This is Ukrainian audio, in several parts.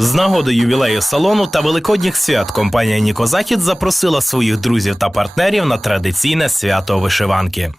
З нагоди ювілею салону та великодніх свят компанія Ніко Захід запросила своїх друзів та партнерів на традиційне свято вишиванки.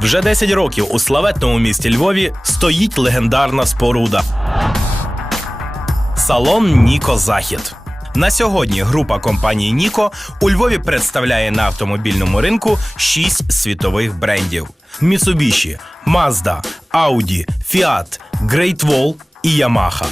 Вже 10 років у славетному місті Львові стоїть легендарна споруда. Салон Ніко Захід. На сьогодні група компанії Ніко у Львові представляє на автомобільному ринку 6 світових брендів: Mitsubishi, Mazda, Audi, Fiat, Great Wall і Yamaha.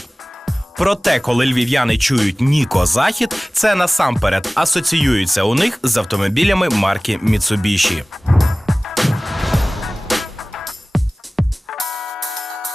Проте, коли львів'яни чують Ніко Захід, це насамперед асоціюється у них з автомобілями марки Mitsubishi.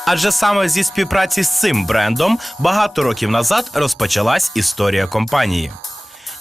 Адже саме зі співпраці з цим брендом багато років назад розпочалась історія компанії.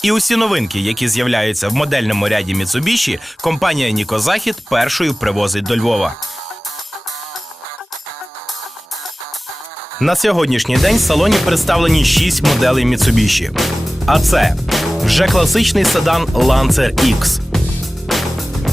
І усі новинки, які з'являються в модельному ряді Mitsubishi, компанія Ніко Захід першою привозить до Львова. На сьогоднішній день в салоні представлені 6 моделей Mitsubishi. А це вже класичний седан Lancer X,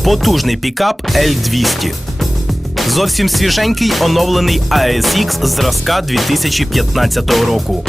потужний пікап L200, Зовсім свіженький оновлений ASX зразка 2015 року.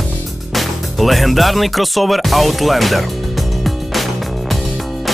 Легендарний кросовер Outlander.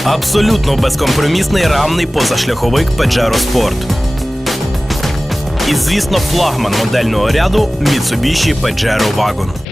Абсолютно безкомпромісний рамний позашляховик Pajero Sport. І, звісно, флагман модельного ряду Mitsubishi Pajero Wagon.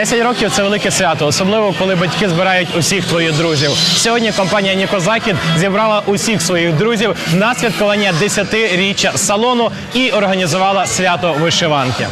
Десять років це велике свято, особливо коли батьки збирають усіх твоїх друзів. Сьогодні компанія Ніко Захід зібрала усіх своїх друзів на святкування 10-річчя салону і організувала свято вишиванки.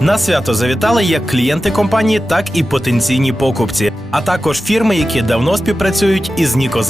На свято завітали як клієнти компанії, так і потенційні покупці, а також фірми, які давно співпрацюють із Ніко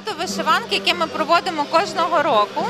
свято вишиванки, яке ми проводимо кожного року.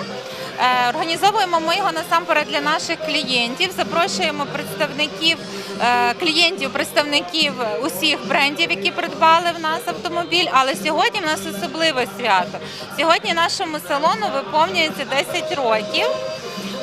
Е, Організовуємо ми його насамперед для наших клієнтів. Запрошуємо представників е, клієнтів, представників усіх брендів, які придбали в нас автомобіль. Але сьогодні в нас особливе свято. Сьогодні нашому салону виповнюється 10 років.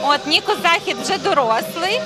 От Ніко Захід вже дорослий.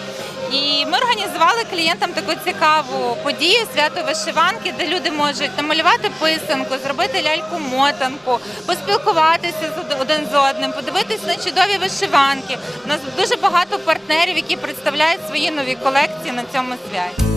І ми організували клієнтам таку цікаву подію свято вишиванки, де люди можуть намалювати писанку, зробити ляльку-мотанку, поспілкуватися з один з одним, подивитись на чудові вишиванки. У нас дуже багато партнерів, які представляють свої нові колекції на цьому святі.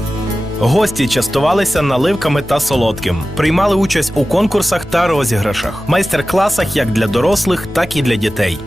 Гості частувалися наливками та солодким, приймали участь у конкурсах та розіграшах, майстер-класах як для дорослих, так і для дітей.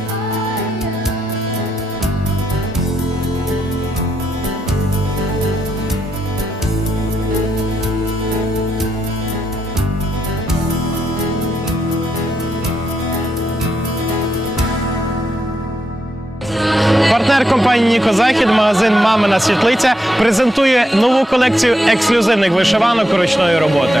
Партнер компанії Нікозахід, магазин Мамина світлиця презентує нову колекцію ексклюзивних вишиванок ручної роботи.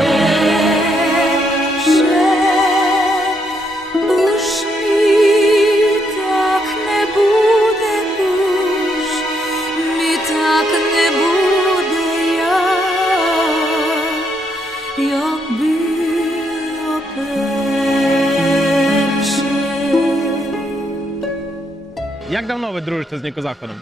Як давно ви дружите з Ніко Заходом?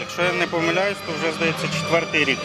Якщо я не помиляюсь, то вже здається четвертий рік.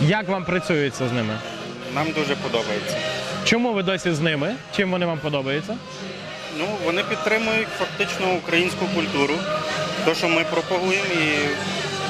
Як вам працюється з ними? Нам дуже подобається. Чому ви досі з ними? Чим вони вам подобаються? Ну, вони підтримують фактично українську культуру, те, що ми пропагуємо, і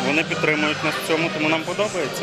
вони підтримують нас в цьому, тому нам подобається.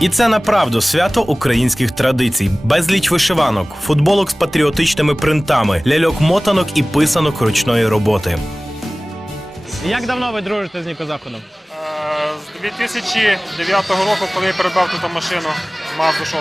І це направду свято українських традицій, безліч вишиванок, футболок з патріотичними принтами, ляльок-мотанок і писанок ручної роботи. Як давно ви дружите з Ніко Заходом? З 2009 року, коли я придбав тут машину Mazda 6,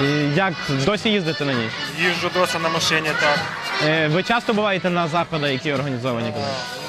І як досі їздите на ній? їжджу досі на машині, так. Е, Ви часто буваєте на заходах, які організовані?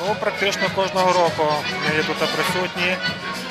Ну, практично кожного року ми є тут присутні.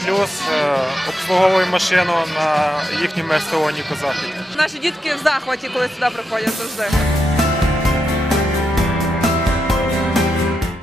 Плюс е, обслуговуємо машину на їхньому СТО Ніко Захід. Наші дітки в захваті, коли сюди приходять завжди.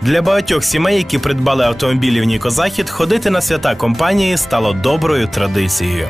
Для багатьох сімей, які придбали автомобілі в Нікозахід, ходити на свята компанії стало доброю традицією.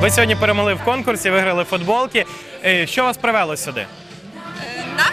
Ви сьогодні перемогли в конкурсі, виграли футболки. Е, Що вас привело сюди? Нам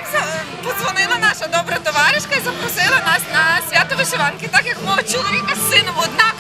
подзвонила наша добра товаришка і запросила нас на свято вишиванки. Так як мого чоловіка з сином однакові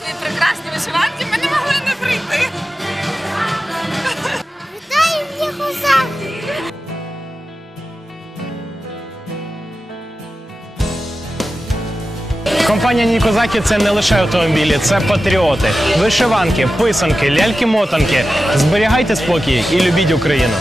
Компанія Нікозакі це не лише автомобілі, це патріоти, вишиванки, писанки, ляльки-мотанки. Зберігайте спокій і любіть Україну.